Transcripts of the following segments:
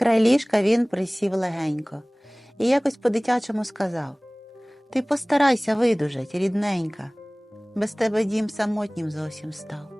край ліжка він присів легенько і якось по-дитячому сказав Ти постарайся видужать, рідненька, без тебе дім самотнім зовсім став.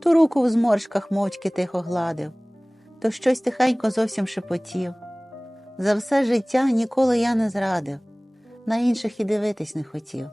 Ту руку в зморшках мовчки тихо гладив, то щось тихенько зовсім шепотів. За все життя ніколи я не зрадив, на інших і дивитись не хотів.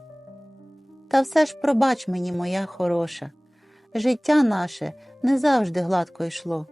Та все ж пробач мені, моя хороша, життя наше не завжди гладко йшло.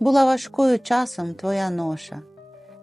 Була важкою часом твоя ноша,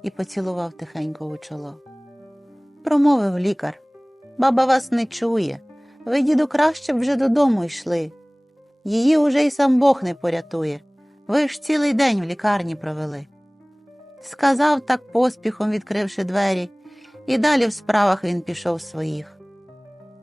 і поцілував тихенько у чоло. Промовив лікар, баба вас не чує, ви, діду, краще б вже додому йшли. Її уже й сам Бог не порятує. Ви ж цілий день в лікарні провели. Сказав так поспіхом, відкривши двері, і далі в справах він пішов своїх.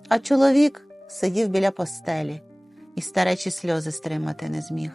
А чоловік сидів біля постелі і старечі сльози стримати не зміг.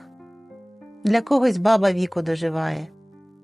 Для когось баба віку доживає,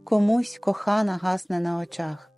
комусь кохана гасне на очах,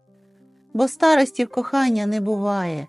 бо старості в кохання не буває,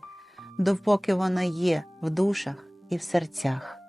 допоки вона є в душах і в серцях.